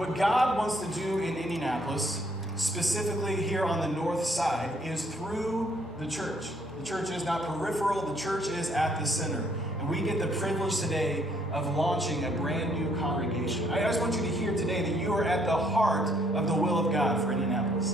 What God wants to do in Indianapolis, specifically here on the north side, is through the church. The church is not peripheral, the church is at the center. And we get the privilege today of launching a brand new congregation. I just want you to hear today that you are at the heart of the will of God for Indianapolis.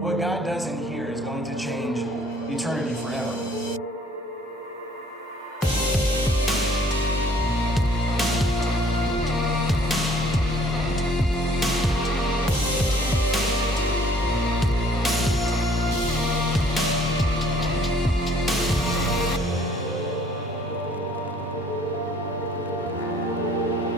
What God does in here is going to change eternity forever.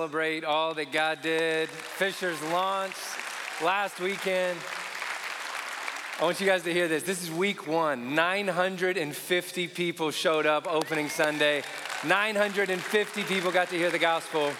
Celebrate all that God did. Fishers launch last weekend. I want you guys to hear this. This is week one. 950 people showed up opening Sunday. 950 people got to hear the gospel.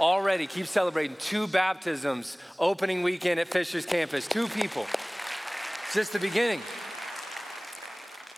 Already, keep celebrating. Two baptisms opening weekend at Fishers campus. Two people. It's just the beginning.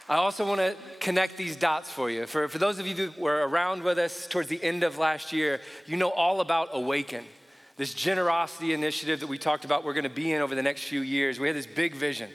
I also want to connect these dots for you. For, for those of you who were around with us towards the end of last year, you know all about Awaken, this generosity initiative that we talked about we're going to be in over the next few years. We had this big vision.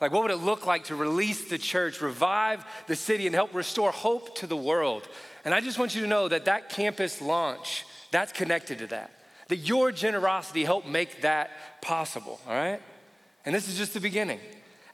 Like, what would it look like to release the church, revive the city, and help restore hope to the world? And I just want you to know that that campus launch, that's connected to that. That your generosity helped make that possible, all right? And this is just the beginning.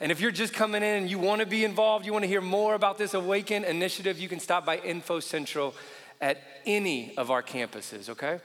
And if you're just coming in and you want to be involved, you want to hear more about this Awaken initiative, you can stop by Info Central at any of our campuses, okay?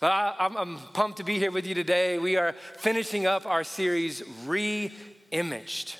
I, am pumped to be here with you today. We are finishing up our series, Re Imaged,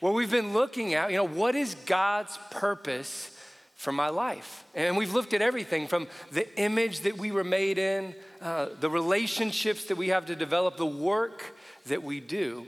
where we've been looking at, you know, what is God's purpose for my life? And we've looked at everything from the image that we were made in, uh, the relationships that we have to develop, the work that we do.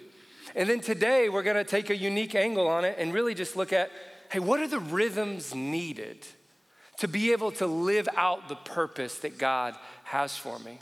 And then today, we're gonna take a unique angle on it and really just look at hey, what are the rhythms needed to be able to live out the purpose that God has for me?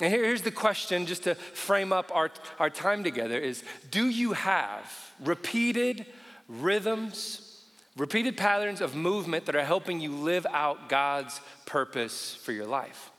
And here, here's the question, just to frame up our, our time together is do you have repeated rhythms, repeated patterns of movement that are helping you live out God's purpose for your life?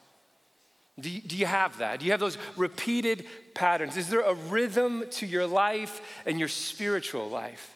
Do you, do you have that? Do you have those repeated patterns? Is there a rhythm to your life and your spiritual life?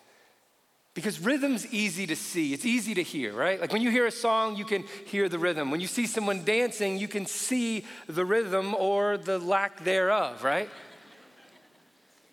Because rhythm's easy to see, it's easy to hear, right? Like when you hear a song, you can hear the rhythm. When you see someone dancing, you can see the rhythm or the lack thereof, right?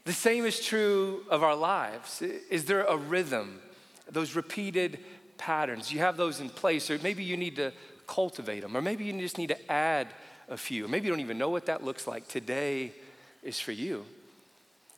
The same is true of our lives. Is there a rhythm? Those repeated patterns, you have those in place, or maybe you need to cultivate them, or maybe you just need to add a few. Maybe you don't even know what that looks like. Today is for you.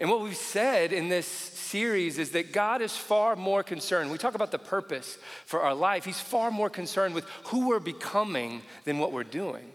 And what we've said in this series is that God is far more concerned. We talk about the purpose for our life. He's far more concerned with who we're becoming than what we're doing.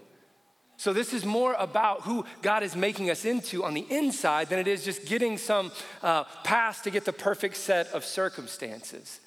So, this is more about who God is making us into on the inside than it is just getting some uh, pass to get the perfect set of circumstances.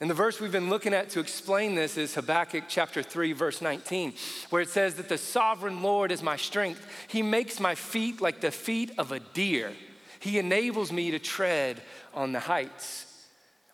And the verse we've been looking at to explain this is Habakkuk chapter 3, verse 19, where it says that the sovereign Lord is my strength. He makes my feet like the feet of a deer. He enables me to tread on the heights.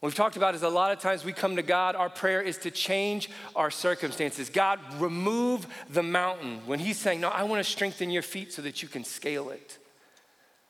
What we've talked about is a lot of times we come to God, our prayer is to change our circumstances. God, remove the mountain. When He's saying, No, I want to strengthen your feet so that you can scale it.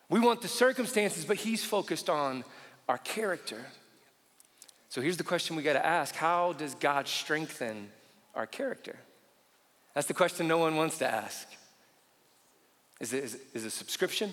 We want the circumstances, but He's focused on our character. So here's the question we got to ask How does God strengthen our character? That's the question no one wants to ask. Is it, is it, is it a subscription?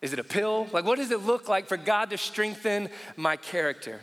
Is it a pill? Like, what does it look like for God to strengthen my character?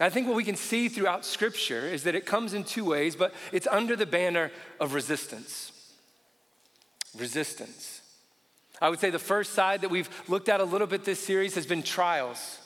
I think what we can see throughout Scripture is that it comes in two ways, but it's under the banner of resistance. Resistance. I would say the first side that we've looked at a little bit this series has been trials.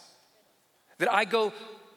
That I go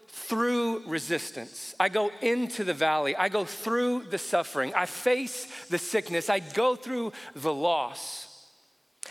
through resistance. I go into the valley. I go through the suffering. I face the sickness. I go through the loss.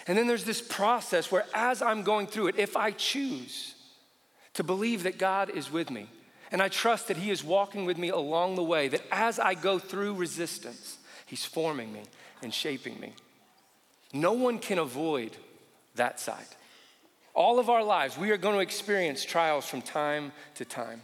And then there's this process where, as I'm going through it, if I choose to believe that God is with me, and I trust that He is walking with me along the way, that as I go through resistance, He's forming me and shaping me. No one can avoid that side. All of our lives, we are going to experience trials from time to time.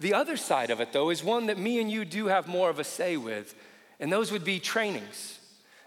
The other side of it, though, is one that me and you do have more of a say with, And those would be trainings.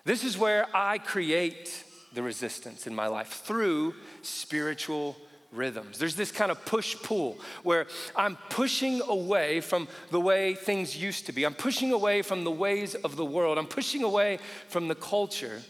This is where I create the resistance in my life through spiritual rhythms. There's this kind of push pull where I'm pushing away from the way things used to be. I'm pushing away from the ways of the world. I'm pushing away from the culture,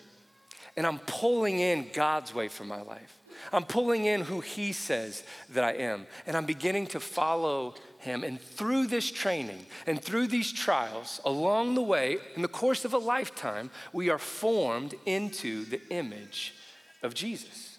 and I'm pulling in God's way for my life. I'm pulling in who He says that I am, and I'm beginning to follow Him. And through this training and through these trials, along the way, in the course of a lifetime, we are formed into the image of Jesus.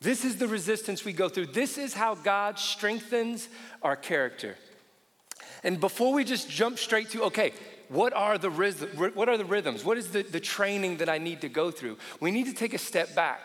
This is the resistance we go through. This is how God strengthens our character. And before we just jump straight to, okay, what are the, what are the rhythms? What is the, the training that I need to go through? We need to take a step back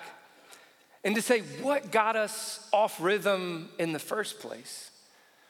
and to say, what got us off rhythm in the first place?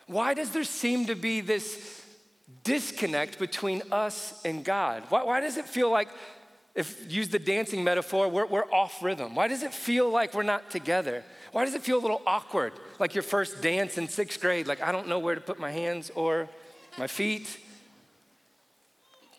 Why does there seem to be this disconnect between us and God? Why, why does it feel like if use the dancing metaphor, we're, we're off rhythm. Why does it feel like we're not together? Why does it feel a little awkward? Like your first dance in sixth grade, like I don't know where to put my hands or my feet.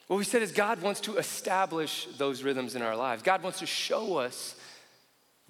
What we said is God wants to establish those rhythms in our lives. God wants to show us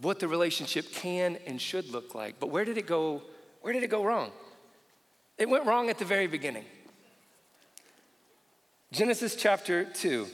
what the relationship can and should look like. But where did it go? Where did it go wrong? It went wrong at the very beginning. Genesis chapter 2.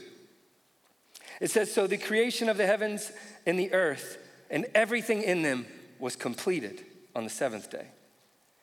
It says, So the creation of the heavens and the earth and everything in them was completed on the seventh day.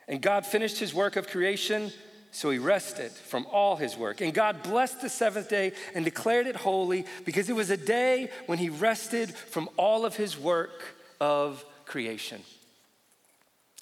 And God finished his work of creation, so he rested from all his work. And God blessed the seventh day and declared it holy because it was a day when he rested from all of his work of creation.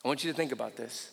I want you to think about this.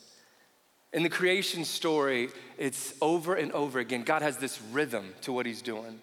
In the creation story, it's over and over again. God has this rhythm to what he's doing.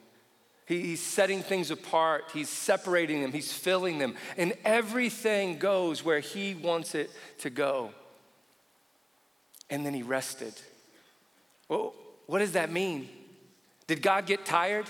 He's setting things apart, he's separating them, he's filling them, and everything goes where he wants it to go. And then he rested. Well, what does that mean? Did God get tired?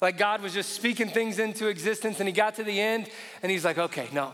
Like God was just speaking things into existence and he got to the end and he's like, okay, no,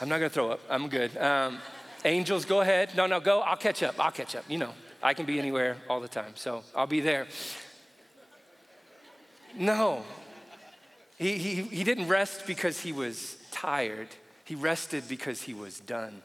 I'm not gonna throw up. I'm good. Um, angels, go ahead. No, no, go. I'll catch up. I'll catch up. You know, I can be anywhere all the time, so I'll be there. No. He, he, he didn't rest because he was tired, he rested because he was done.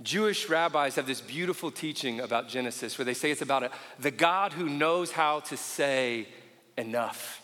Jewish rabbis have this beautiful teaching about Genesis where they say it's about a, the God who knows how to say enough.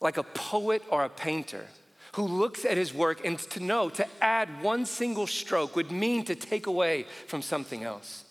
Like a poet or a painter who looks at his work and to know to add one single stroke would mean to take away from something else.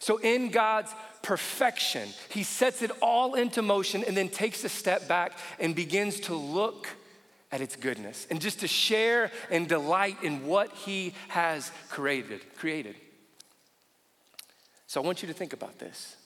So, in God's perfection, He sets it all into motion and then takes a step back and begins to look at its goodness and just to share and delight in what He has created. created. So, I want you to think about this.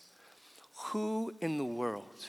Who in the world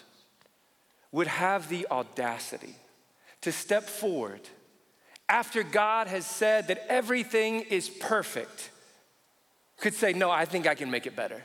would have the audacity to step forward after God has said that everything is perfect? could say, No, I think I can make it better.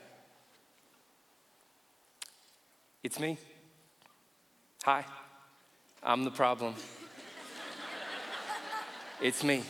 It's me. Hi, I'm the problem. It's me.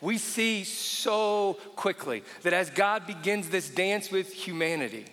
We see so quickly that as God begins this dance with humanity,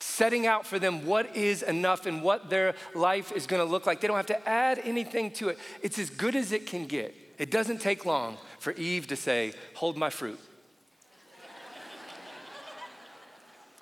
setting out for them what is enough and what their life is gonna look like, they don't have to add anything to it. It's as good as it can get. It doesn't take long for Eve to say, Hold my fruit.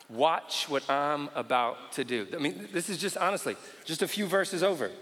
Watch what I'm about to do. I mean, this is just honestly, just a few verses over.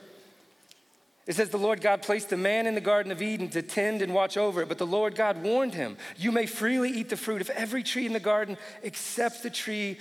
It says, The Lord God placed the man in the Garden of Eden to tend and watch over it, but the Lord God warned him, You may freely eat the fruit of every tree in the garden except the tree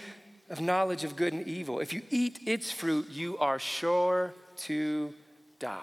of knowledge of good and evil. If you eat its fruit, you are sure to die.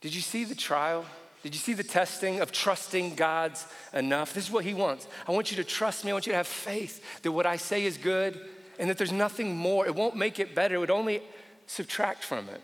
Did you see the trial? Did you see the testing of trusting God's enough? This is what He wants. I want you to trust me. I want you to have faith that what I say is good and that there's nothing more. It won't make it better, it would only subtract from it.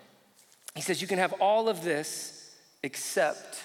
He says, You can have all of this except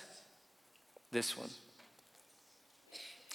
this one.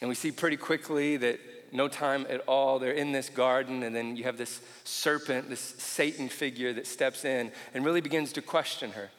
And we see pretty quickly that no time at all, they're in this garden, and then you have this serpent, this Satan figure that steps in and really begins to question her.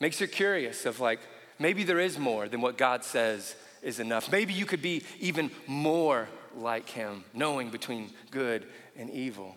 Makes her curious of like, maybe there is more than what God says is enough. Maybe you could be even more like him, knowing between good and evil.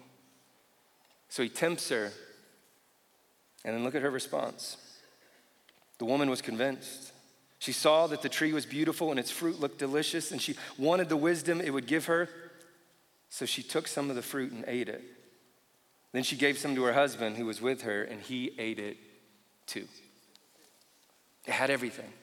So he tempts her, and then look at her response. The woman was convinced. She saw that the tree was beautiful and its fruit looked delicious, and she wanted the wisdom it would give her. So she took some of the fruit and ate it. Then she gave some to her husband who was with her, and he ate it too. It had everything.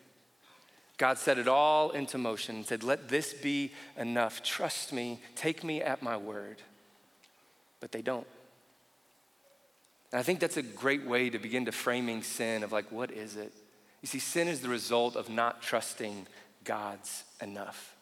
God set it all into motion and said, Let this be enough. Trust me, take me at my word. But they don't. And I think that's a great way to begin to framing sin of like, what is it? You see, sin is the result of not trusting God's enough.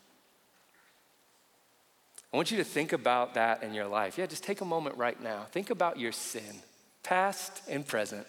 I want you to think about that in your life. Yeah, just take a moment right now. Think about your sin, past and present.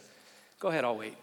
Go ahead, I'll wait.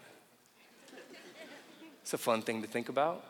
It's a fun thing to think about.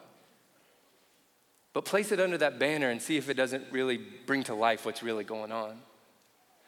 But place it under that banner and see if it doesn't really bring to life what's really going on.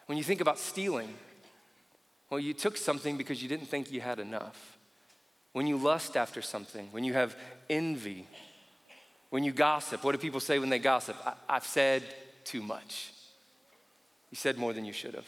When you think about stealing, well, you took something because you didn't think you had enough. When you lust after something, when you have envy, when you gossip, what do people say when they gossip? I- have said too much. You said more than you should have.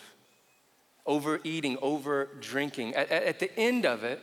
Overeating, over drinking. At, at the end of it,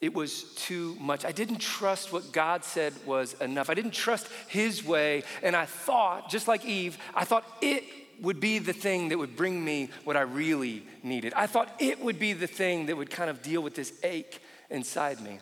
it was too much. I didn't trust what God said was enough. I didn't trust His way. And I thought, just like Eve, I thought it would be the thing that would bring me what I really needed. I thought it would be the thing that would kind of deal with this ache inside me.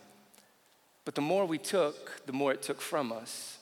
But the more we took, the more it took from us.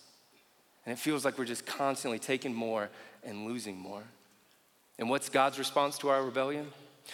And it feels like we're just constantly taking more and losing more. And what's God's response to our rebellion?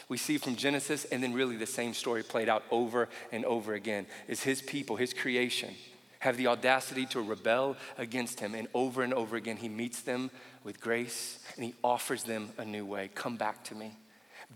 we see from Genesis, and then really the same story played out over and over again, is his people, his creation, have the audacity to rebel against him. And over and over again, he meets them with grace and he offers them a new way. Come back to me.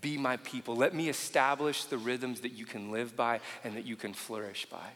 Be my people. Let me establish the rhythms that you can live by and that you can flourish by.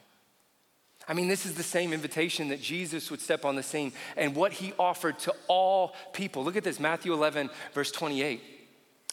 I mean, this is the same invitation that Jesus would step on the scene and what he offered to all people. Look at this Matthew 11, verse 28.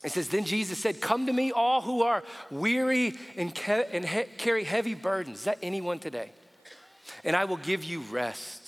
It says, Then Jesus said, Come to me, all who are weary and, carry heavy burdens. Is that anyone today? And I will give you rest.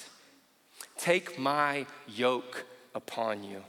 Take my yoke upon you.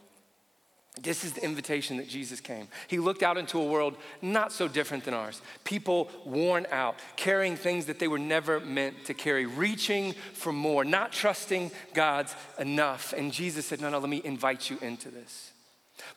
This is the invitation that Jesus came. He looked out into a world not so different than ours. People worn out, carrying things that they were never meant to carry, reaching for more, not trusting God's enough. And Jesus said, No, no, let me invite you into this.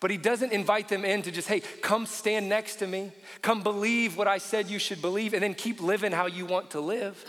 But he doesn't invite them in to just, hey, come stand next to me, come believe what I said you should believe, and then keep living how you want to live.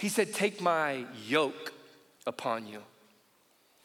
He said, take my yoke upon you.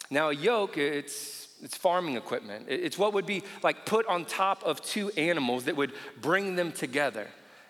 Now, a yoke, it's, it's farming equipment. It's what would be like put on top of two animals that would bring them together.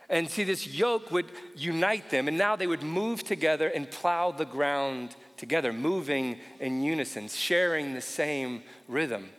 And see, this yoke would unite them, and now they would move together and plow the ground together, moving in unison, sharing the same rhythm.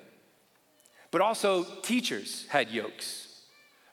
But also, teachers had yokes.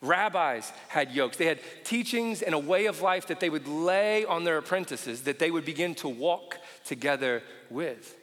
Rabbis had yokes. They had teachings and a way of life that they would lay on their apprentices that they would begin to walk together with.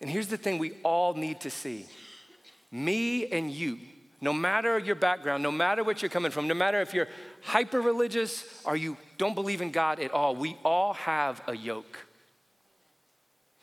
And here's the thing we all need to see me and you, no matter your background, no matter what you're coming from, no matter if you're hyper religious or you don't believe in God at all, we all have a yoke.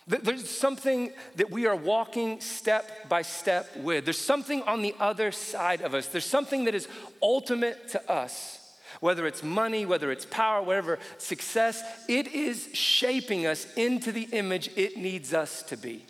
There's something that we are walking step by step with. There's something on the other side of us. There's something that is ultimate to us. Whether it's money, whether it's power, whatever, success, it is shaping us into the image it needs us to be.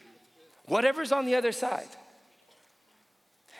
Whatever's on the other side.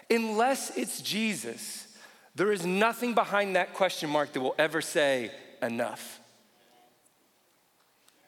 Unless it's Jesus, there is nothing behind that question mark that will ever say enough.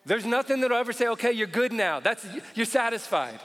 There's nothing that'll ever say, okay, you're good now. That's, you're satisfied.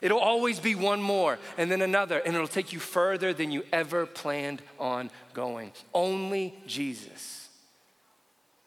It'll always be one more and then another, and it'll take you further than you ever planned on going. Only Jesus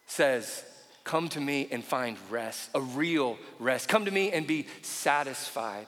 says, Come to me and find rest, a real rest. Come to me and be satisfied.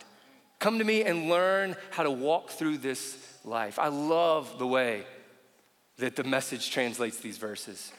Come to me and learn how to walk through this life. I love the way that the message translates these verses.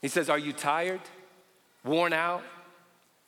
He says, Are you tired, worn out?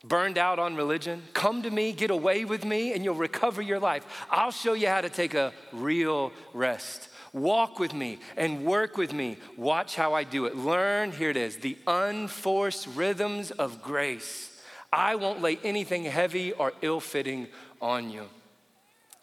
Burned out on religion, come to me, get away with me, and you'll recover your life. I'll show you how to take a real rest. Walk with me and work with me. Watch how I do it. Learn, here it is, the unforced rhythms of grace. I won't lay anything heavy or ill fitting on you.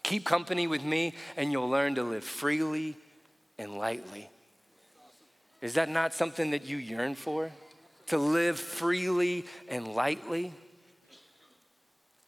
Keep company with me, and you'll learn to live freely and lightly. Is that not something that you yearn for? To live freely and lightly?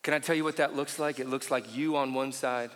Can I tell you what that looks like? It looks like you on one side,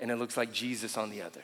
and it looks like Jesus on the other.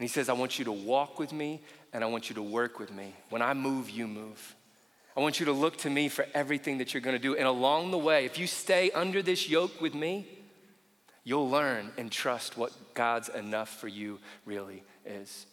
And he says, I want you to walk with me and I want you to work with me. When I move, you move. I want you to look to me for everything that you're going to do. And along the way, if you stay under this yoke with me, you'll learn and trust what God's enough for you really is.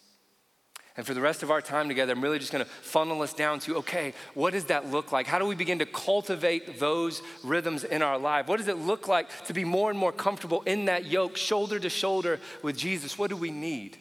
And for the rest of our time together, I'm really just to funnel us down to okay, what does that look like? How do we begin to cultivate those rhythms in our life? What does it look like to be more and more comfortable in that yoke, shoulder to shoulder with Jesus? What do we need?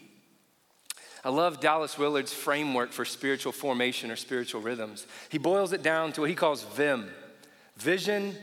I love Dallas Willard's framework for spiritual formation or spiritual rhythms. He boils it down to what he calls VIM vision,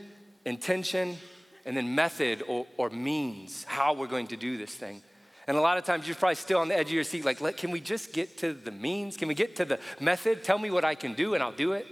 intention, and then method or, or means, how we're going to do this thing. And a lot of times you're probably still on the edge of your seat, like, can we just get to the means? Can we get to the method? Tell me what I can do and I'll do it.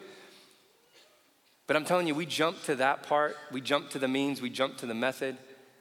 But I'm telling you, we jump to that part, we jump to the means, we jump to the method,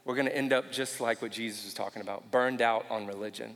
we're gonna end up just like what Jesus was talking about burned out on religion.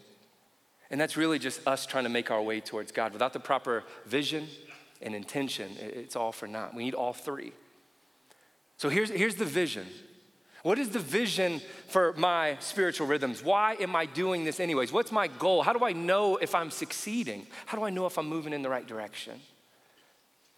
And that's really just us trying to make our way towards God. Without the proper vision and intention, it's all for naught. We need all three. So here's, here's the vision. What is the vision for my spiritual rhythms? Why am I doing this anyways? What's my goal? How do I know if I'm succeeding? How do I know if I'm moving in the right direction?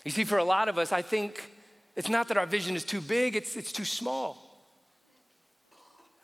You see, for a lot of us, I think it's not that our vision is too big, it's, it's too small.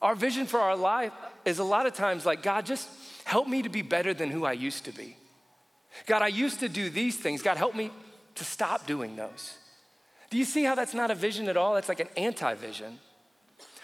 Our vision for our life is a lot of times like, God, just Help me to be better than who I used to be. God, I used to do these things. God, help me to stop doing those. Do you see how that's not a vision at all? That's like an anti vision.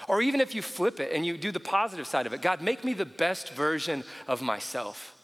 Or even if you flip it and you do the positive side of it, God, make me the best version of myself.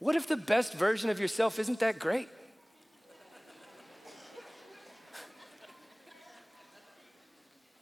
What if the best version of yourself isn't that great?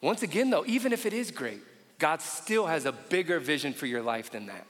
Once again, though, even if it is great, God still has a bigger vision for your life than that.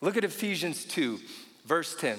Look at Ephesians 2, verse 10.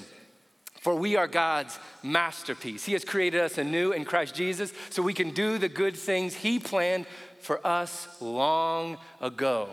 For we are God's masterpiece. He has created us anew in Christ Jesus so we can do the good things He planned for us long ago.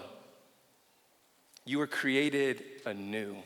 You were created anew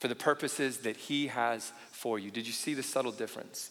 for the purposes that He has for you. Did you see the subtle difference?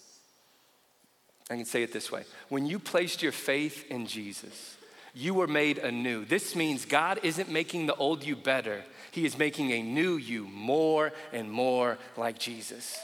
I can say it this way when you placed your faith in Jesus, you were made anew. This means God isn't making the old you better, he is making a new you more and more like Jesus.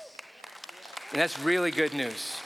And that's really good news.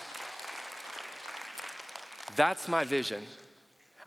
That's my vision.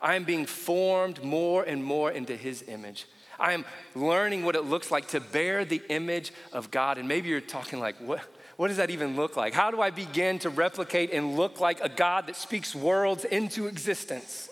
I am being formed more and more into His image. I am learning what it looks like to bear the image of God. And maybe you're talking like, what, what does that even look like? How do I begin to replicate and look like a God that speaks worlds into existence?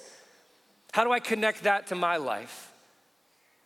How do I connect that to my life?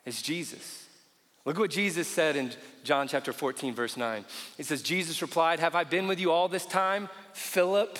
It's Jesus. Look what Jesus said in John chapter 14, verse 9. It says, Jesus replied, Have I been with you all this time, Philip?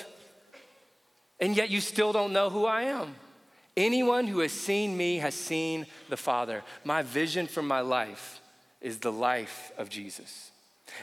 And yet you still don't know who I am. Anyone who has seen me has seen the Father. My vision for my life is the life of Jesus.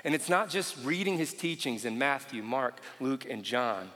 And it's not just reading his teachings in Matthew, Mark, Luke, and John,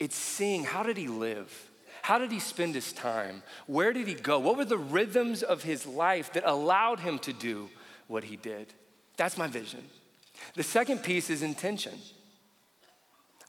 it's seeing how did he live? How did he spend his time? Where did he go? What were the rhythms of his life that allowed him to do what he did. That's my vision. The second piece is intention.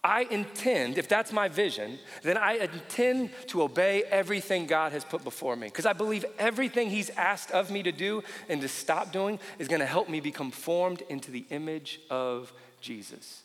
I intend, if that's my vision, then I intend to obey everything God has put before me. Because I believe everything He's asked of me to do and to stop doing is going to help me become formed into the image of Jesus.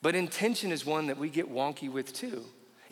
But intention is one that we get wonky with too.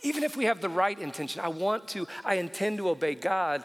Even if we have the right intention, I want to, I intend to obey God,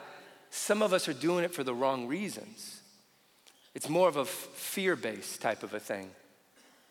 some of us are doing it for the wrong reasons. It's more of a fear based type of a thing.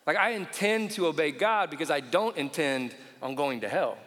Like, I intend to obey God because I don't intend on going to hell.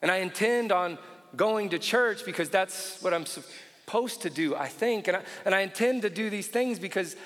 And I intend on going to church because that's what I'm supposed to do, I think. And I, and I intend to do these things because,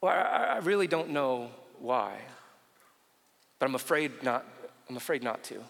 well, I, I really don't know why. But I'm afraid not, I'm afraid not to.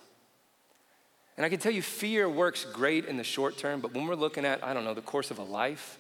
And I can tell you, fear works great in the short term, but when we're looking at, I don't know, the course of a life,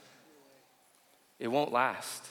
it won't last.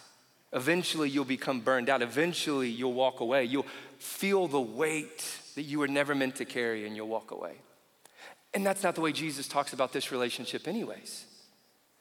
Eventually, you'll become burned out. Eventually, you'll walk away. You'll feel the weight that you were never meant to carry, and you'll walk away. And that's not the way Jesus talks about this relationship, anyways.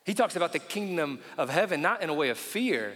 He talks about the kingdom of heaven not in a way of fear,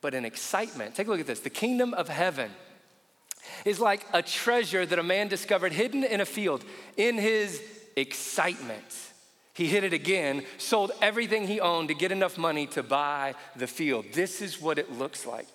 but in excitement. Take a look at this. The kingdom of heaven is like a treasure that a man discovered hidden in a field in his excitement. He hid it again, sold everything he owned to get enough money to buy the field. This is what it looks like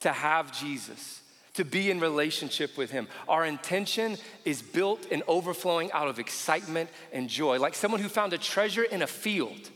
to have Jesus, to be in relationship with him. Our intention is built and overflowing out of excitement and joy, like someone who found a treasure in a field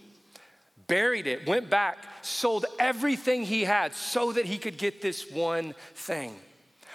buried it, went back, sold everything he had so that he could get this one thing.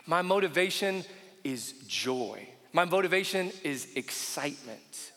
My motivation is joy. My motivation is excitement.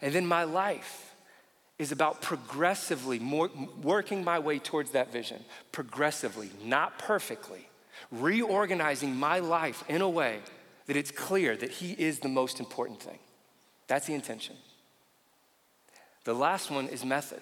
And then my life is about progressively more, working my way towards that vision, progressively, not perfectly, reorganizing my life in a way that it's clear that He is the most important thing. That's the intention. The last one is method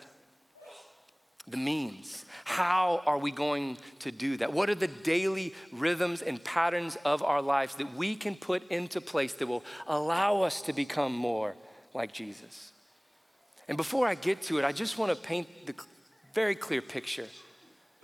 the means. How are we going to do that? What are the daily rhythms and patterns of our lives that we can put into place that will allow us to become more like Jesus? And before I get to it, I just want to paint the very clear picture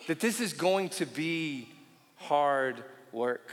that this is going to be hard work.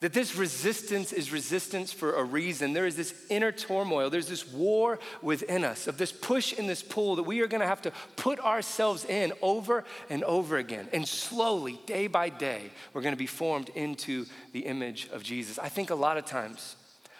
That this resistance is resistance for a reason. There is this inner turmoil, there's this war within us of this push and this pull that we are gonna have to put ourselves in over and over again. And slowly, day by day, we're gonna be formed into the image of Jesus. I think a lot of times,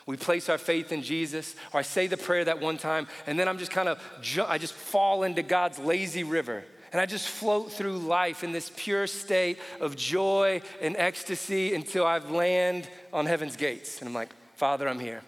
we place our faith in Jesus, or I say the prayer that one time, and then I'm just kind of, I just fall into God's lazy river and I just float through life in this pure state of joy and ecstasy until I've land on heaven's gates. And I'm like, Father, I'm here.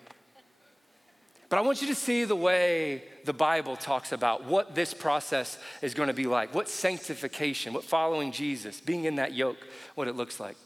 But I want you to see the way the Bible talks about what this process is going to be like, what sanctification, what following Jesus, being in that yoke, what it looks like.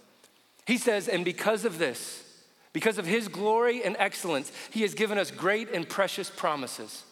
He says, and because of this, because of his glory and excellence, he has given us great and precious promises.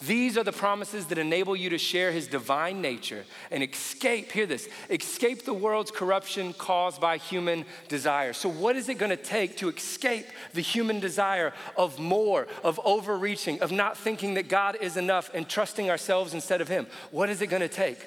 These are the promises that enable you to share his divine nature and escape, hear this, escape the world's corruption caused by human desire. So, what is it gonna take to escape the human desire of more, of overreaching, of not thinking that God is enough and trusting ourselves instead of him? What is it gonna take?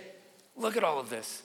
Look at all of this.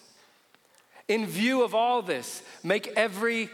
In view of all this, make every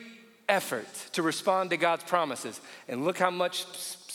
effort to respond to God's promises. And look how much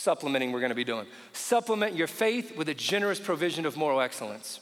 supplementing we're going to be doing. Supplement your faith with a generous provision of moral excellence,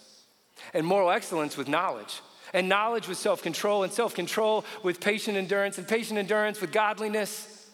and moral excellence with knowledge, and knowledge with self control, and self control with patient endurance, and patient endurance with godliness,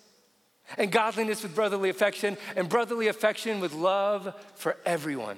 and godliness with brotherly affection, and brotherly affection with love for everyone.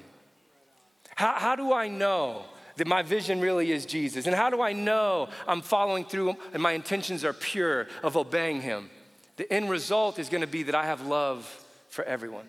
How, how do I know? that my vision really is Jesus? And how do I know I'm following through and my intentions are pure of obeying Him? The end result is going to be that I have love for everyone.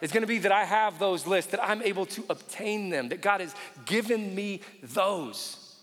It's gonna be that I have those lists, that I'm able to obtain them, that God has given me those.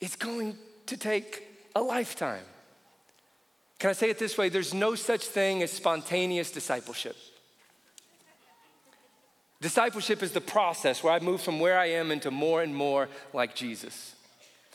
It's going to take a lifetime. Can I say it this way? There's no such thing as spontaneous discipleship. Discipleship is the process where I move from where I am into more and more like Jesus.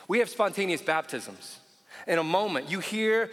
We have spontaneous baptisms. In a moment, you hear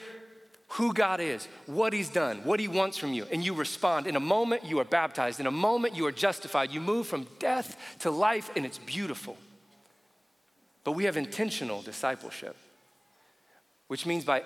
who God is, what He's done, what He wants from you, and you respond. In a moment, you are baptized. In a moment, you are justified. You move from death to life, and it's beautiful. But we have intentional discipleship, which means by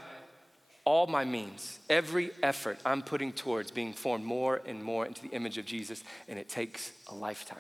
all my means, every effort I'm putting towards being formed more and more into the image of Jesus, and it takes a lifetime.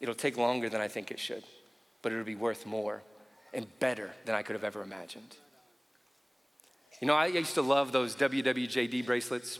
It'll take longer than I think it should, but it'll be worth more and better than I could have ever imagined. You know, I used to love those WWJD bracelets.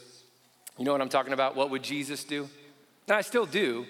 You know what I'm talking about? What would Jesus do? And I still do.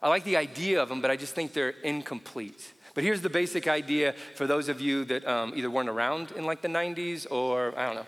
I like the idea of them, but I just think they're incomplete. But here's the basic idea for those of you that um, either weren't around in like the 90s or I don't know.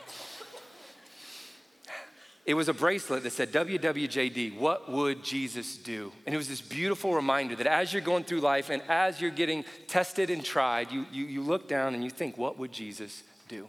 It was a bracelet that said WWJD, what would Jesus do? And it was this beautiful reminder that as you're going through life and as you're getting tested and tried, you, you, you look down and you think, what would Jesus do?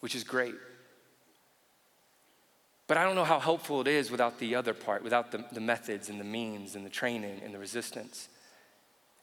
Which is great. But I don't know how helpful it is without the other part, without the, the methods and the means and the training and the resistance.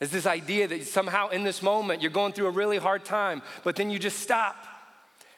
It's this idea that somehow in this moment you're going through a really hard time, but then you just stop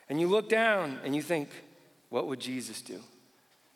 and you look down and you think, what would Jesus do?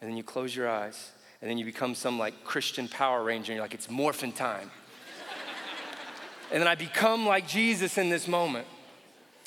and then you close your eyes, and then you become some like Christian Power Ranger, and you're like, it's morphin' time. and then I become like Jesus in this moment.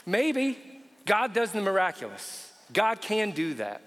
Maybe God does the miraculous. God can do that.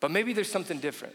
But maybe there's something different.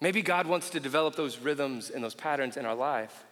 Maybe God wants to develop those rhythms and those patterns in our life.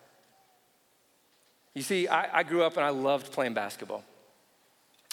You see, I, I grew up and I loved playing basketball.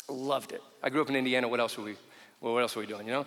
Loved it. I grew up in Indiana. What else were we? Well, what else were we doing? You know.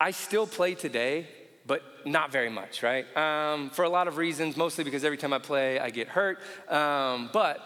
I still play today, but not very much, right? Um, for a lot of reasons, mostly because every time I play, I get hurt. Um, but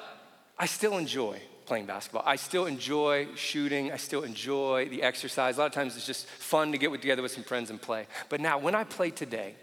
I still enjoy playing basketball. I still enjoy shooting. I still enjoy the exercise. A lot of times it's just fun to get together with some friends and play. But now, when I play today,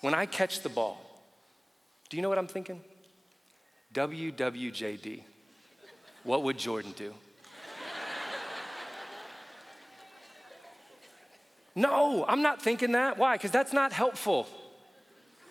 when I catch the ball, do you know what I'm thinking? WWJD. What would Jordan do? no, I'm not thinking that. Why? Because that's not helpful.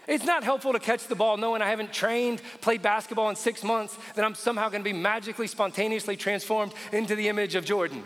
It's not helpful to catch the ball knowing I haven't trained, played basketball in six months, that I'm somehow gonna be magically, spontaneously transformed into the image of Jordan.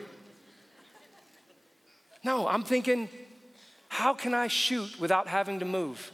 No, I'm thinking, how can I shoot without having to move?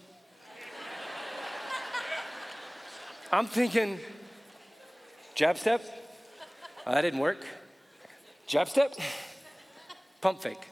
I'm thinking, jab step, oh, that didn't work. Jab step, pump fake.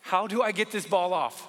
How do I get this ball off?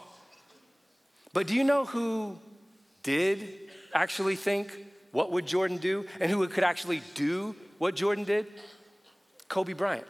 But do you know who did actually think, what would Jordan do? And who could actually do what Jordan did? Kobe Bryant.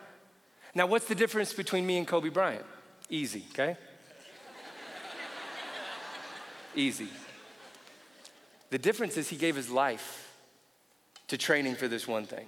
Now, what's the difference between me and Kobe Bryant? Easy, okay? Easy. The difference is he gave his life to training for this one thing.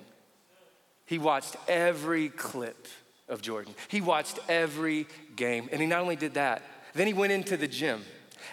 He watched every clip of Jordan, he watched every game. And he not only did that, then he went into the gym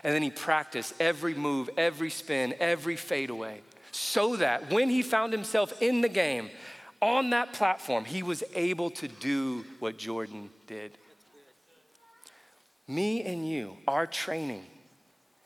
and then he practiced every move, every spin, every fadeaway, so that when he found himself in the game, on that platform, he was able to do what Jordan did. Me and you, our training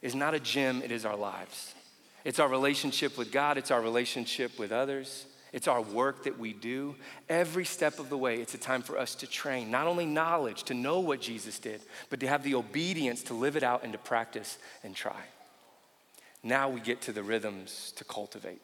is not a gym, it is our lives. It's our relationship with God, it's our relationship with others. It's our work that we do. Every step of the way, it's a time for us to train not only knowledge, to know what Jesus did, but to have the obedience to live it out and to practice and try. Now we get to the rhythms to cultivate.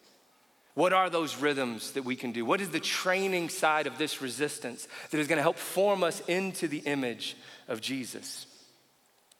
What are those rhythms that we can do? What is the training side of this resistance that is going to help form us into the image of Jesus?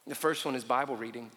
The first one is Bible reading,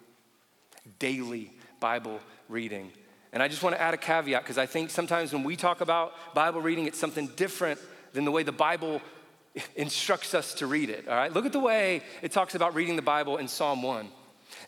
daily Bible reading. And I just want to add a caveat because I think sometimes when we talk about Bible reading, it's something different than the way the Bible instructs us to read it. All right, look at the way it talks about reading the Bible in Psalm 1.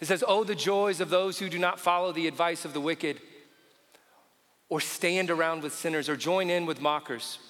It says, Oh, the joys of those who do not follow the advice of the wicked, or stand around with sinners, or join in with mockers.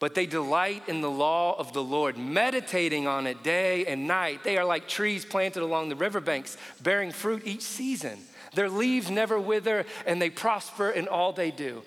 But they delight in the law of the Lord, meditating on it day and night. They are like trees planted along the riverbanks, bearing fruit each season. Their leaves never wither, and they prosper in all they do.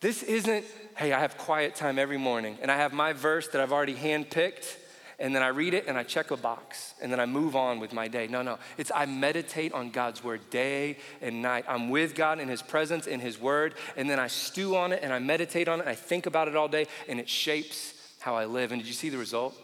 This isn't, hey, I have quiet time every morning, and I have my verse that I've already handpicked, and then I read it and I check a box, and then I move on with my day. No, no. It's I meditate on God's word day and night. I'm with God in His presence, in His word, and then I stew on it and I meditate on it, and I think about it all day, and it shapes how I live. And did you see the result?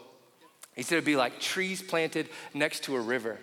He said it'd be like trees planted next to a river.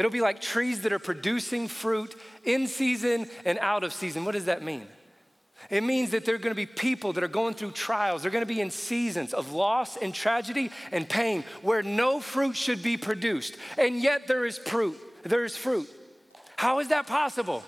It'll be like trees that are producing fruit in season and out of season. What does that mean? It means that there are going to be people that are going through trials. They're going to be in seasons of loss and tragedy and pain where no fruit should be produced. And yet there is fruit. There is fruit. How is that possible?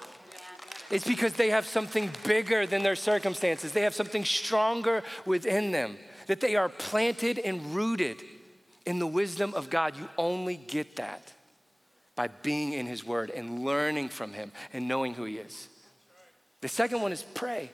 It's because they have something bigger than their circumstances. They have something stronger within them, that they are planted and rooted in the wisdom of God. You only get that by being in His Word and learning from Him and knowing who He is. The second one is pray.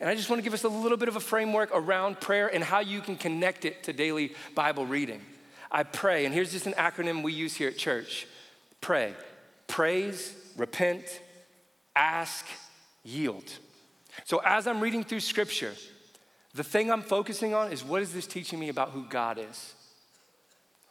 And I just want to give us a little bit of a framework around prayer and how you can connect it to daily Bible reading. I pray, and here's just an acronym we use here at church pray, praise, repent, ask, yield. So as I'm reading through scripture, the thing I'm focusing on is what is this teaching me about who God is?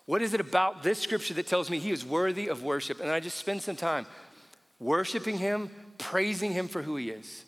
What is it about this scripture that tells me he is worthy of worship? And I just spend some time worshiping him, praising him for who he is.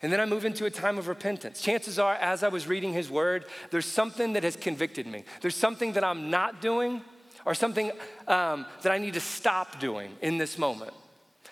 And then I move into a time of repentance. Chances are, as I was reading his word, there's something that has convicted me. There's something that I'm not doing or something um, that I need to stop doing in this moment.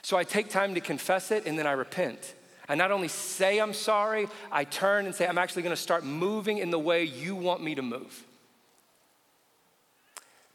So I take time to confess it and then I repent. I not only say I'm sorry, I turn and say, I'm actually gonna start moving in the way you want me to move.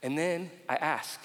And then I ask.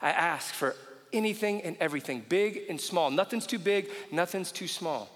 I ask for anything and everything, big and small. Nothing's too big, nothing's too small.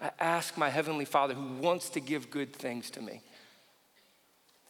I ask my Heavenly Father who wants to give good things to me.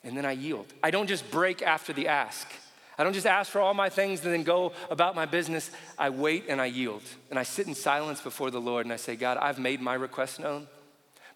And then I yield. I don't just break after the ask. I don't just ask for all my things and then go about my business. I wait and I yield. And I sit in silence before the Lord and I say, God, I've made my request known,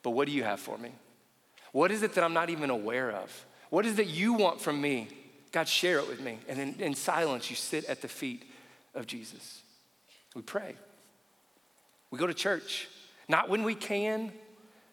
but what do you have for me? What is it that I'm not even aware of? What is it that you want from me? God, share it with me. And then in silence, you sit at the feet of Jesus. We pray. We go to church. Not when we can,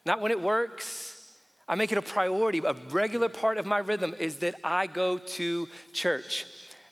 not when it works. I make it a priority. A regular part of my rhythm is that I go to church.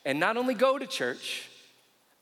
And not only go to church,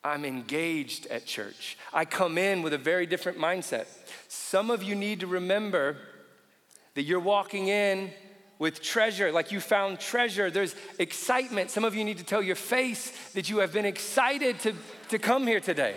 I'm engaged at church. I come in with a very different mindset. Some of you need to remember that you're walking in with treasure, like you found treasure. There's excitement. Some of you need to tell your face that you have been excited to, to come here today.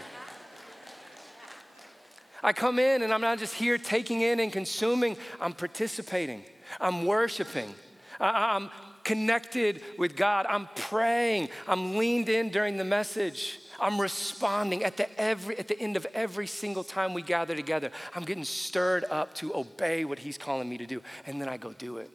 I come in and I'm not just here taking in and consuming, I'm participating, I'm worshiping, I'm connected with God, I'm praying, I'm leaned in during the message. I'm responding at the, every, at the end of every single time we gather together. I'm getting stirred up to obey what He's calling me to do, and then I go do it.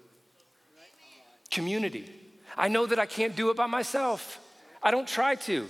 Community. I know that I can't do it by myself. I don't try to.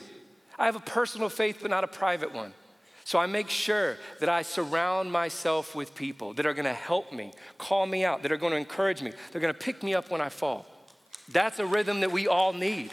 I have a personal faith, but not a private one. So I make sure that I surround myself with people that are gonna help me, call me out, that are gonna encourage me, they're gonna pick me up when I fall. That's a rhythm that we all need.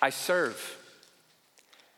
I serve.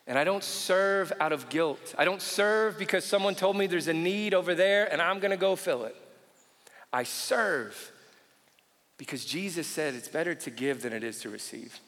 And I don't serve out of guilt. I don't serve because someone told me there's a need over there and I'm gonna go fill it. I serve because Jesus said it's better to give than it is to receive.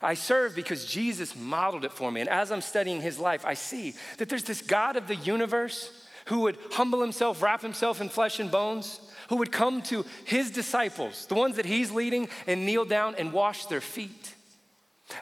I serve because Jesus modeled it for me. And as I'm studying his life, I see that there's this God of the universe who would humble himself, wrap himself in flesh and bones, who would come to his disciples, the ones that he's leading, and kneel down and wash their feet.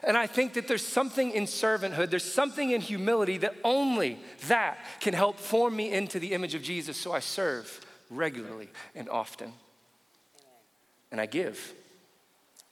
And I think that there's something in servanthood, there's something in humility that only that can help form me into the image of Jesus. So I serve regularly and often. And I give.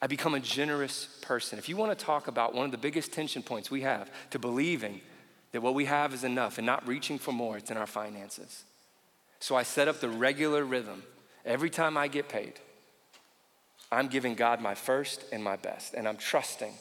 I become a generous person. If you want to talk about one of the biggest tension points we have to believing that what we have is enough and not reaching for more, it's in our finances. So I set up the regular rhythm. Every time I get paid, I'm giving God my first and my best, and I'm trusting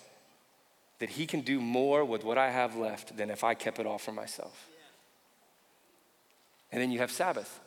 that He can do more with what I have left than if I kept it all for myself. And then you have Sabbath.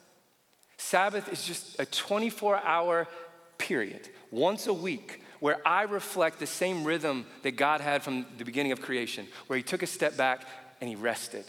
Sabbath is just a 24 hour period, once a week, where I reflect the same rhythm that God had from the beginning of creation, where He took a step back and He rested.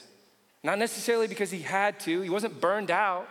Not necessarily because He had to, He wasn't burned out,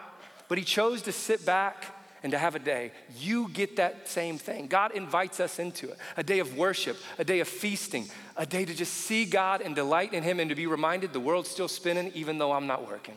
but He chose to sit back and to have a day. You get that same thing. God invites us into it a day of worship, a day of feasting, a day to just see God and delight in Him and to be reminded the world's still spinning even though I'm not working.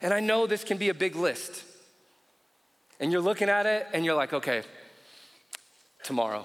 And I know this can be a big list. And you're looking at it and you're like, okay, tomorrow.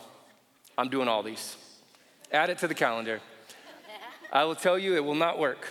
I'm doing all these. Add it to the calendar. I will tell you, it will not work.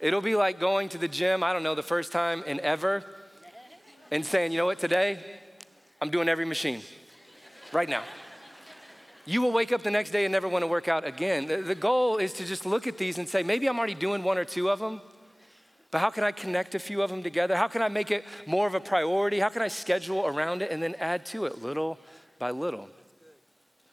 It'll be like going to the gym, I don't know, the first time in ever, and saying, you know what, today, I'm doing every machine right now. You will wake up the next day and never want to work out again. The, the goal is to just look at these and say, maybe I'm already doing one or two of them, but how can I connect a few of them together? How can I make it more of a priority? How can I schedule around it and then add to it little by little?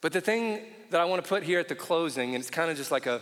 But the thing that I want to put here at the closing, and it's kind of just like a,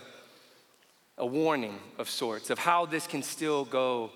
a warning of sorts of how this can still go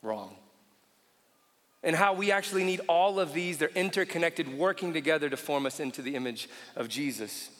wrong. And how we actually need all of these, they're interconnected, working together to form us into the image of Jesus.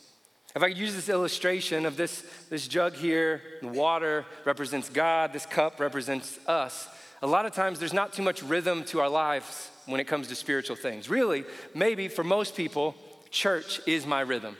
If I could use this illustration of this, this jug here, the water represents God, this cup represents us. A lot of times there's not too much rhythm to our lives when it comes to spiritual things. Really, maybe for most people, church is my rhythm.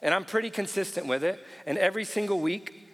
And I'm pretty consistent with it. And every single week,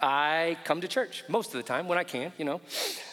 I come to church most of the time when I can, you know.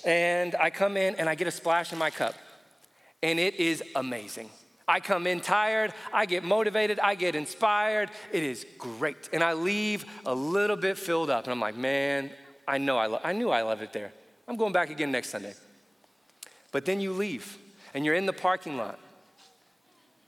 And I come in and I get a splash in my cup. And it is amazing. I come in tired, I get motivated, I get inspired. It is great. And I leave a little bit filled up. And I'm like, man, I know I, lo- I knew I loved it there. I'm going back again next Sunday. But then you leave and you're in the parking lot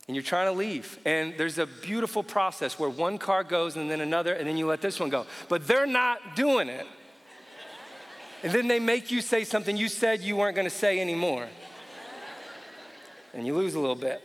and you're trying to leave. And there's a beautiful process where one car goes and then another, and then you let this one go. But they're not doing it. And then they make you say something you said you weren't gonna say anymore. And you lose a little bit.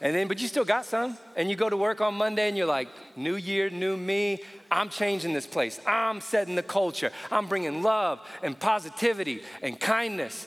And then, but you still got some. And you go to work on Monday and you're like, new year, new me. I'm changing this place. I'm setting the culture. I'm bringing love and positivity and kindness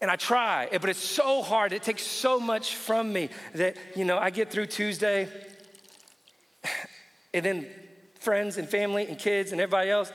and I try, but it's so hard. It takes so much from me that, you know, I get through Tuesday, and then friends and family and kids and everybody else,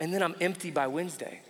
and then I'm empty by Wednesday.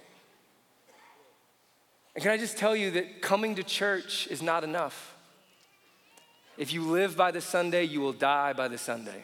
And can I just tell you that coming to church is not enough? If you live by the Sunday, you will die by the Sunday.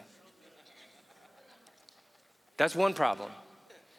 That's one problem.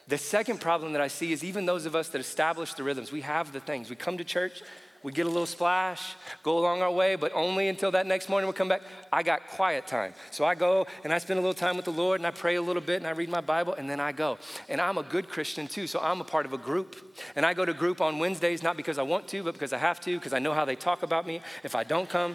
The second problem that I see is even those of us that establish the rhythms, we have the things. We come to church, we get a little splash, go along our way, but only until that next morning we come back. I got quiet time. So I go and I spend a little time with the Lord and I pray a little bit and I read my Bible and then I go. And I'm a good Christian too, so I'm a part of a group. And I go to group on Wednesdays, not because I want to, but because I have to, because I know how they talk about me if I don't come.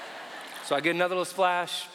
so I get another little splash.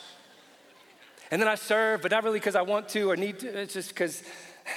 And then I serve, but not really because I want to or need to, it's just because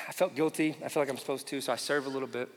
I felt guilty. I feel like I'm supposed to, so I serve a little bit.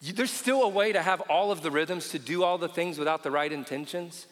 There's still a way to have all of the rhythms, to do all the things without the right intentions,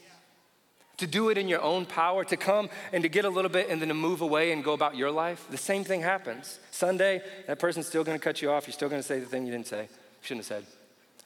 to do it in your own power, to come and to get a little bit and then to move away and go about your life. The same thing happens. Sunday, that person's still gonna cut you off. You're still gonna say the thing you didn't say, shouldn't have said.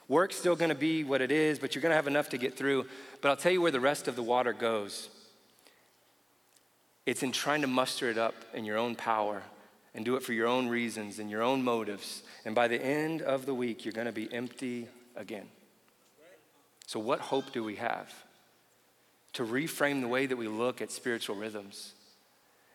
Work's still gonna be what it is, but you're gonna have enough to get through. But I'll tell you where the rest of the water goes. It's in trying to muster it up in your own power and do it for your own reasons and your own motives. And by the end of the week, you're going to be empty again. So, what hope do we have? To reframe the way that we look at spiritual rhythms.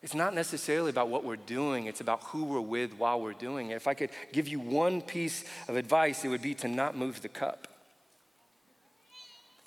It's not necessarily about what we're doing, it's about who we're with while we're doing it. If I could give you one piece of advice, it would be to not move the cup.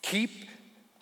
Keep,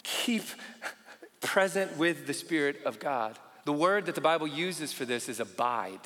keep present with the Spirit of God. The word that the Bible uses for this is abide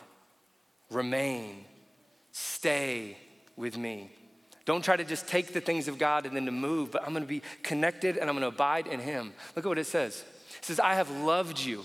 remain, stay with me. Don't try to just take the things of God and then to move, but I'm gonna be connected and I'm gonna abide in Him. Look at what it says. It says, I have loved you,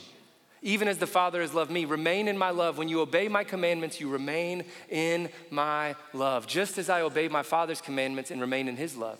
even as the Father has loved me. Remain in my love. When you obey my commandments, you remain in my love, just as I obey my Father's commandments and remain in His love.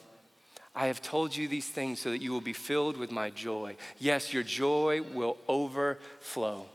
I have told you these things so that you will be filled with my joy. Yes, your joy will overflow.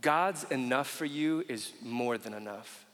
God's enough for you is more than enough.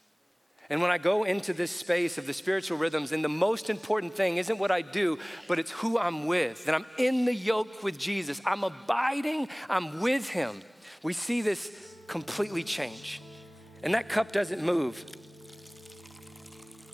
And when I go into this space of the spiritual rhythms, and the most important thing isn't what I do, but it's who I'm with. That I'm in the yoke with Jesus. I'm abiding, I'm with him. We see this completely change. And that cup doesn't move.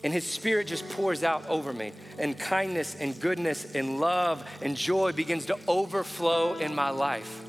And his spirit just pours out over me. And kindness and goodness and love and joy begins to overflow in my life.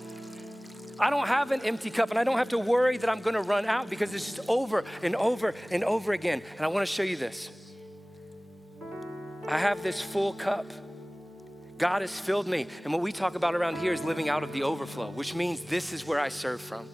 I don't have an empty cup and I don't have to worry that I'm gonna run out because it's just over and over and over again. And I wanna show you this. I have this full cup. God has filled me. And what we talk about around here is living out of the overflow, which means this is where I serve from.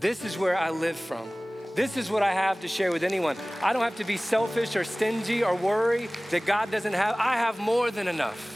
This is where I live from. This is what I have to share with anyone. I don't have to be selfish or stingy or worry that God doesn't have. I have more than enough.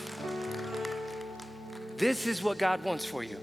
This is what God wants for you.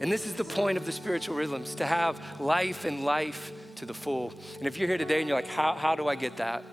And this is the point of the spiritual rhythms to have life and life to the full. And if you're here today and you're like, how, how do I get that?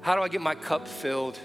How do I get my cup filled?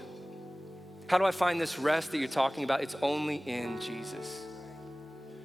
How do I find this rest that you're talking about? It's only in Jesus.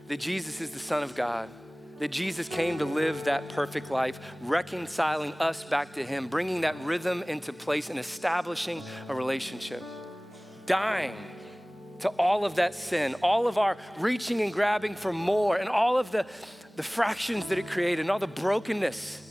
That Jesus is the Son of God. That Jesus came to live that perfect life, reconciling us back to Him, bringing that rhythm into place and establishing a relationship. Dying to all of that sin, all of our reaching and grabbing for more, and all of the, the fractions that it created, and all the brokenness.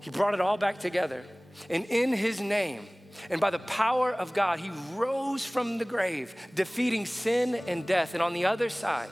He brought it all back together. And in his name, and by the power of God, he rose from the grave, defeating sin and death. And on the other side,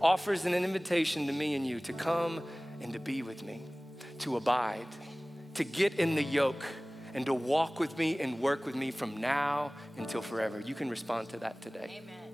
offers an invitation to me and you to come and to be with me, to abide, to get in the yoke, and to walk with me and work with me from now until forever. You can respond to that today. Amen.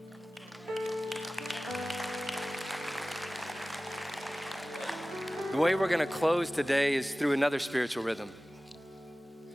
The way we're going to close today is through another spiritual rhythm.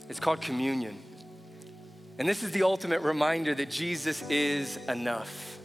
It's called communion. And this is the ultimate reminder that Jesus is enough.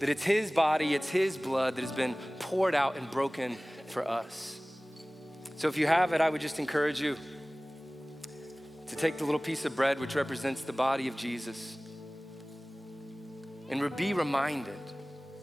That it's His body, it's His blood that has been poured out and broken for us. So if you have it, I would just encourage you to take the little piece of bread, which represents the body of Jesus, and be reminded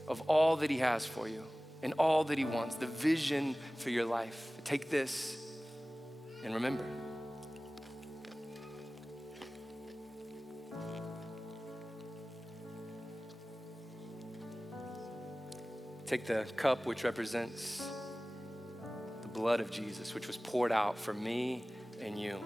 of all that He has for you and all that He wants, the vision for your life. Take this and remember. Take the cup, which represents the blood of Jesus, which was poured out for me and you.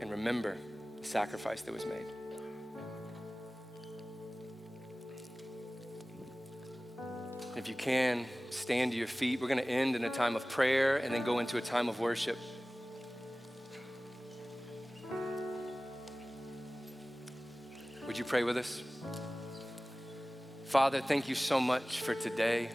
And remember the sacrifice that was made. If you can, stand to your feet. We're going to end in a time of prayer and then go into a time of worship. Would you pray with us? Father, thank you so much for today.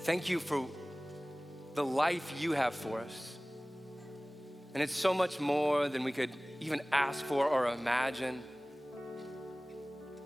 Thank you for the life you have for us. And it's so much more than we could even ask for or imagine.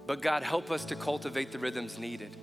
But God, help us to cultivate the rhythms needed.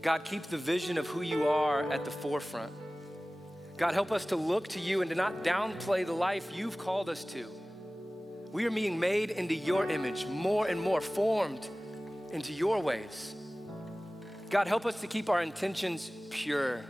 God, keep the vision of who you are at the forefront. God, help us to look to you and to not downplay the life you've called us to. We are being made into your image more and more, formed into your ways. God, help us to keep our intentions pure.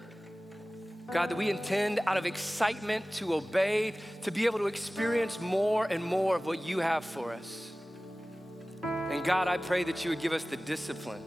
God, that we intend out of excitement to obey, to be able to experience more and more of what you have for us. And God, I pray that you would give us the discipline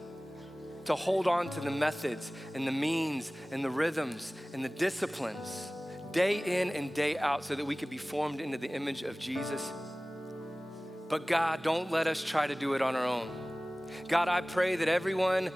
to hold on to the methods and the means and the rhythms and the disciplines day in and day out so that we could be formed into the image of Jesus. But God, don't let us try to do it on our own. God, I pray that everyone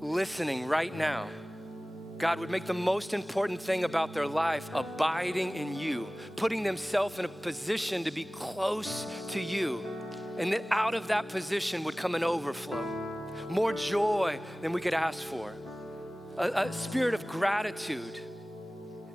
listening right now, God would make the most important thing about their life abiding in you, putting themselves in a position to be close to you, and that out of that position would come an overflow, more joy than we could ask for, a, a spirit of gratitude,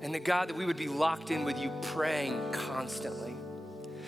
and that God, that we would be locked in with you, praying constantly.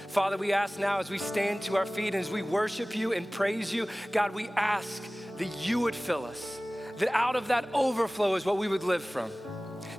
Father, we ask now as we stand to our feet and as we worship you and praise you, God, we ask that you would fill us, that out of that overflow is what we would live from.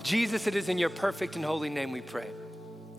Jesus, it is in your perfect and holy name we pray.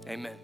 Amen.